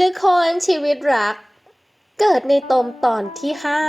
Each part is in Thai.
ละครชีวิตรัก เกิดในตมตอนที่ห้า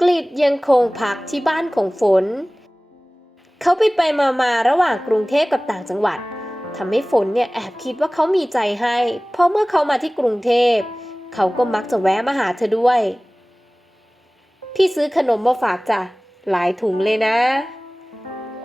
กลิดยังคงพักที่บ้านของฝน เขาไปไปมามาระหว่างกรุงเทพกับต่างจังหวัดทำให้ฝนเนี่ยแอบคิดว่าเขามีใจให้ เพราะเมื่อเขามาที่กรุงเทพ เขาก็มักจะแวะมาหาเธอด้วย พี่ซื้อขนมมาฝากจ้ะหลายถุงเลยนะ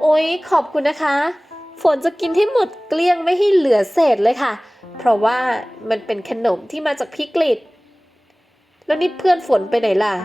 โอ๊ยขอบคุณนะคะ ฝนจะกินที่หมดเกลี้ยงไม่ให้เหลือเศษเลยค่ะ เพราะว่ามันเป็นขนมที่มาจากพี่กฤษแล้วนี่เพื่อนฝนไปไหนล่ะ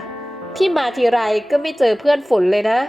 พี่มาทีไรก็ไม่เจอเพื่อนฝนเลยนะ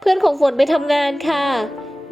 เพื่อนของฝนไปทำงานค่ะ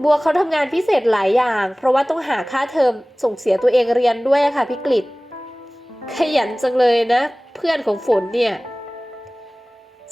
บัวเขาทำงานพิเศษหลายอย่าง เพราะว่าต้องหาค่าเทอมส่งเสียตัวเองเรียนด้วยค่ะพี่กฤษขยันจังเลยนะ เพื่อนของฝนเนี่ย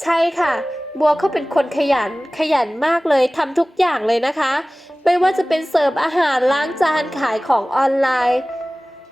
ใช่ค่ะ บัวเขาเป็นคนขยันขยันมากเลยทำทุกอย่างเลยนะคะ ไม่ว่าจะเป็นเสิร์ฟอาหารล้างจานขายของออนไลน์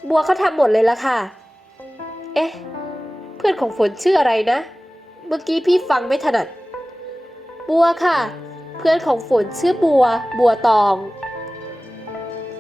บัวเขาทำหมดเลยละค่ะ เอ๊ะ เพื่อนของฝนชื่ออะไรนะ เมื่อกี้พี่ฟังไม่ถนัด บัวค่ะ เพื่อนของฝนชื่อบัว บัวตอง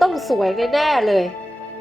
ต้องสวยแน่ๆเลย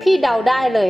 พี่เดาได้เลย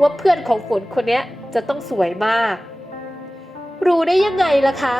ว่าเพื่อนของฝนคนนี้จะต้องสวยมาก รู้ได้ยังไงล่ะคะ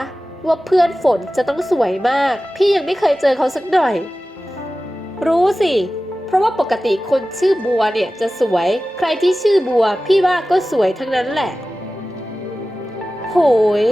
ว่าเพื่อนฝนจะต้องสวยมาก พี่ยังไม่เคยเจอเขาสักหน่อย รู้สิ เพราะว่าปกติคนชื่อบัวเนี่ยจะสวย ใครที่ชื่อบัว พี่ว่าก็สวยทั้งนั้นแหละ โหย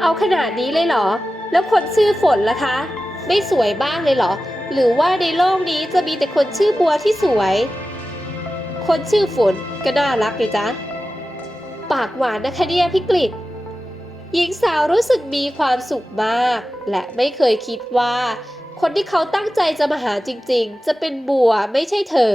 เอาขนาดนี้เลยเหรอ แล้วคนชื่อฝนล่ะคะ ไม่สวยบ้างเลยเหรอ หรือว่าในโลกนี้จะมีแต่คนชื่อบัวที่สวย คนชื่อฝนก็น่ารักเลยจ๊ะปากหวานนะคะเนี่ยพี่กฤษ หญิงสาวรู้สึกมีความสุขมาก และไม่เคยคิดว่า คนที่เขาตั้งใจจะมาหาจริงๆ จะเป็นบัวไม่ใช่เธอ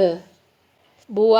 บัว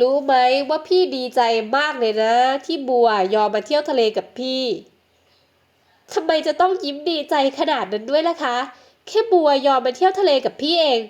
รู้ไหมว่าพี่ดีใจมากเลยนะ ที่บัวยอมมาเที่ยวทะเลกับพี่ทำไมจะต้องยิ้มดีใจขนาดนั้นด้วยล่ะคะ แค่บัวยอมมาเที่ยวทะเลกับพี่เอง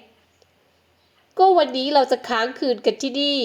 ก็วันนี้เราจะค้างคืนกันที่นี่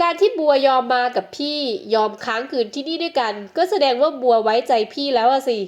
การที่บัวยอมมากับพี่ยอมค้างคืนที่นี่ด้วยกัน ก็แสดงว่าบัวไว้ใจพี่แล้วสิ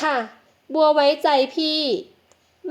ค่ะ บัวไว้ใจพี่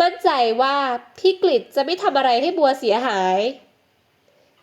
มั่นใจว่าพี่กฤษจะไม่ทำอะไรให้บัวเสียหาย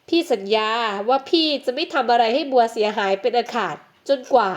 พี่สัญญาว่าพี่จะไม่ทำอะไรให้บัวเสียหายเป็นอันขาดจนกว่า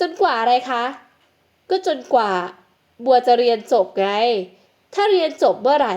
จนกว่าอะไรคะ ก็จนกว่า บัวจะเรียนจบไง ถ้าเรียนจบเมื่อไหร่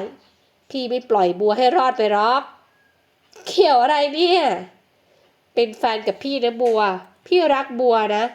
พี่ไม่ปล่อยบัวให้รอดไปหรอก เขียวอะไรเนี่ย เป็นแฟนกับพี่นะบัว พี่รักบัวนะ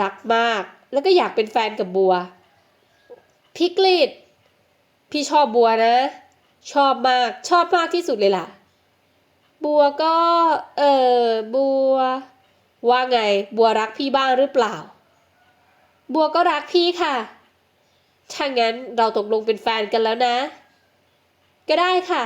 รักมาก แล้วก็อยากเป็นแฟนกับบัว พี่กฤษพี่ชอบบัวนะ ชอบมาก ชอบมากที่สุดเลยล่ะ บัวก็ เออ บัว ว่าไง บัวรักพี่บ้างหรือเปล่า บัวก็รักพี่ค่ะ ถ้างั้นเราตกลงเป็นแฟนกันแล้วนะ ก็ได้ค่ะ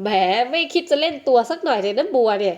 แหมไม่คิดจะเล่นตัวสักหน่อยเลยนะบัวเนี่ย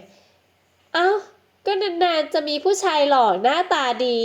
เอ้า ก็นานๆจะมีผู้ชายหล่อหน้าตาดี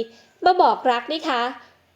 มาบอกรักนี่คะ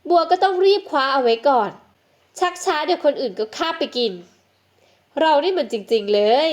บัวก็ต้องรีบคว้าเอาไว้ก่อน ชักช้าเดี๋ยวคนอื่นก็ข้ามไปกิน เรานี่มันจริงๆเลย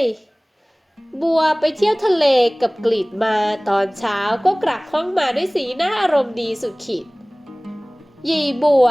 บัวไปเที่ยวทะเลกับกลีดมาตอนเช้าก็กลับห้องมาด้วยสีหน้าอารมณ์ดีสุดขีด ยีบัว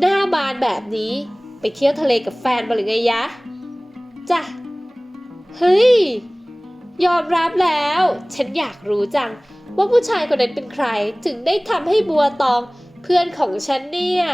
หน้าบานแบบนี้ ไปเที่ยวทะเลกับแฟนมาหรือไงยะจ้ะ เฮ้ย ยอมรับแล้ว ฉันอยากรู้จัง ว่าผู้ชายคนนั้นเป็นใคร ถึงได้ทำให้บัวตอง เพื่อนของฉันเนี่ย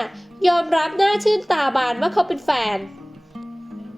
ยอมรับหน้าชื่นตาบานว่าเขาเป็นแฟน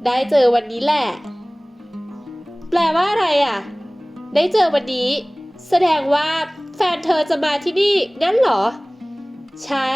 ได้เจอวันนี้แหละ แปลว่าอะไรอะ ได้เจอวันนี้ แสดงว่าแฟนเธอจะมาที่นี่งั้นเหรอ ใช่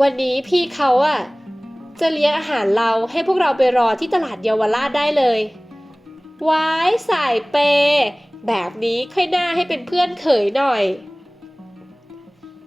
วันนี้พี่เขาอะ จะเลี้ยงอาหารเราให้พวกเราไปรอที่ตลาดเยาวราชได้เลยว้ายสายเปย์แบบนี้ค่อยหน้าให้เป็นเพื่อนเขยหน่อย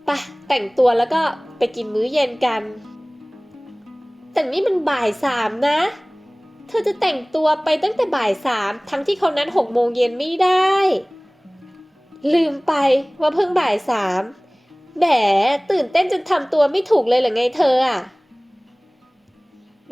ปะแต่งตัวแล้วก็ไปกินมื้อเย็นกัน แต่นี่มันบ่ายสามนะ เธอจะแต่งตัวไปตั้งแต่บ่ายสามทั้งที่เขานัดหกโมงเย็นไม่ได้ ลืมไปว่าเพิ่งบ่ายสามแหมตื่นเต้นจนทำตัวไม่ถูกเลยเหรอไงเธออะ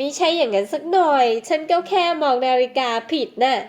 ไม่ใช่อย่างนั้นสักหน่อย ฉันก็แค่มองนาฬิกาผิดน่ะ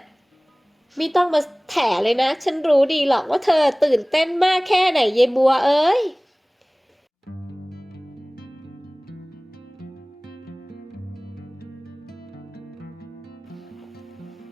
ไม่ต้องมาแถเลยนะ ฉันรู้ดีหรอกว่าเธอตื่นเต้นมากแค่ไหนเยายบัวเอ้ย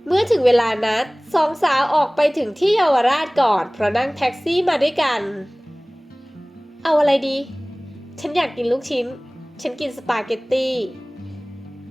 เมื่อถึงเวลานัดสองสาวออกไปถึงที่เยาวราชก่อน เพราะนั่งแท็กซี่มาด้วยกัน เอาอะไรดี ฉันอยากกินลูกชิ้น ฉันกินสปาเกตตี้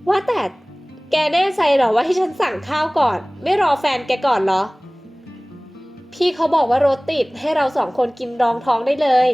ว่าแต่แกแน่ใจเหรอว่าให้ฉันสั่งข้าวก่อน ไม่รอแฟนแกก่อนเหรอ พี่เขาบอกว่ารถติดให้เราสองคนกินรองท้องได้เลย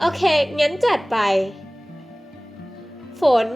โอเค งั้นจัดไป ฝน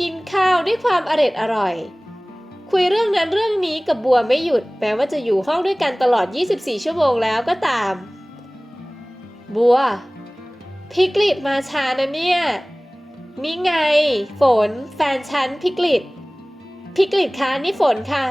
กินข้าวด้วยความอร็ดอร่อย คุยเรื่องนั้นเรื่องนี้กับบัวไม่หยุด แม้ว่าจะอยู่ห้องด้วยกันตลอด 24 ชั่วโมงแล้วก็ตาม บัวพิกฤตมาช้านะเนี่ย นี่ไง ฝน แฟนฉันพิกฤตพิกฤตคะนี่ฝนค่ะ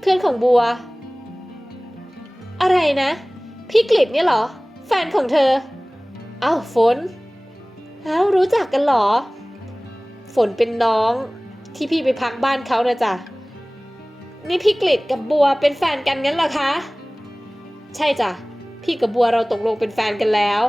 เพื่อนของบัว อะไรนะพิกฤตเนี่ยเหรอ แฟนของเธอ เอ้าฝนเอ้ารู้จักกันเหรอ ฝนเป็นน้องที่พี่ไปพักบ้านเขานะจ๊ะนี่พี่กฤตกับบัวเป็นแฟนกันงั้นเหรอคะ ใช่จ้ะ พี่กับบัวเราตกลงเป็นแฟนกันแล้ว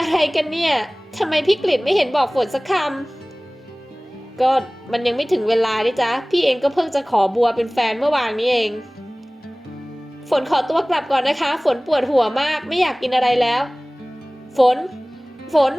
อะไรกันเนี่ย ทำไมพี่กฤตไม่เห็นบอกฝนสักคำก็มันยังไม่ถึงเวลาดิจ๊ะ พี่เองก็เพิ่งจะขอบัวเป็นแฟนเมื่อวานนี้เอง ฝนขอตัวกลับก่อนนะคะ ฝนปวดหัวมากไม่อยากกินอะไรแล้ว ฝน ฝน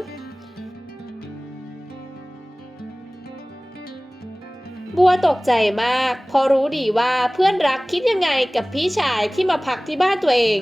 บัวตกใจมากพราะรู้ดีว่าเพื่อนรักคิดยังไงกับพี่ชายที่มาพักที่บ้านตัวเอง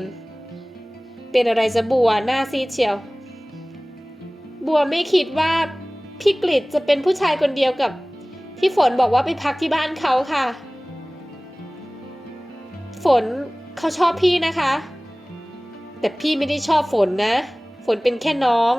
เป็นอะไรจะบัวหน้าซีดเชียว บัวไม่คิดว่าพี่กฤษจะเป็นผู้ชายคนเดียวกับ ที่ฝนบอกว่าไปพักที่บ้านเขาค่ะ ฝนเขาชอบพี่นะคะ แต่พี่ไม่ได้ชอบฝนนะ ฝนเป็นแค่น้อง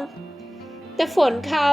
แต่ฝนเขา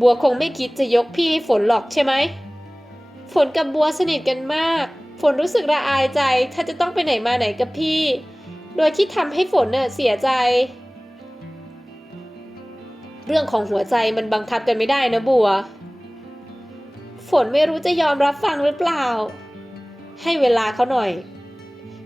บัวคงไม่คิดจะยกพี่ให้ฝนหรอกใช่ไหม ฝนกับบัวสนิทกันมาก ฝนรู้สึกระอายใจ ถ้าจะต้องไปไหนมาไหนกับพี่ โดยที่ทำให้ฝนเน่ะเสียใจ เรื่องของหัวใจมันบังคับกันไม่ได้นะบัว ฝนไม่รู้จะยอมรับฟังหรือเปล่า ให้เวลาเขาหน่อย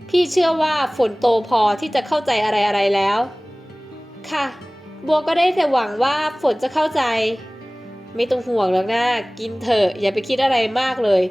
พี่เชื่อว่าฝนโตพอที่จะเข้าใจอะไรอะไรแล้ว ค่ะ บัวก็ได้แต่หวังว่าฝนจะเข้าใจ ไม่ต้องห่วงหรอกนะกินเถอะอย่าไปคิดอะไรมากเลย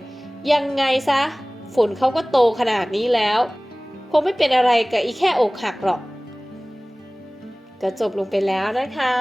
ยังไงซะ ฝนเขาก็โตขนาดนี้แล้วคงไม่เป็นอะไรกับอีแค่อกหักหรอกก็จบลงไปแล้วนะคะ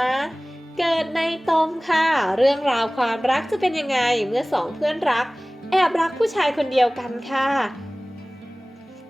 เกิดในตมค่ะ เรื่องราวความรักจะเป็นยังไงเมื่อสองเพื่อนรัก แอบรักผู้ชายคนเดียวกันค่ะ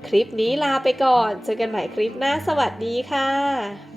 คลิปนี้ลาไปก่อน เจอกันใหม่คลิปหน้าสวัสดีค่ะ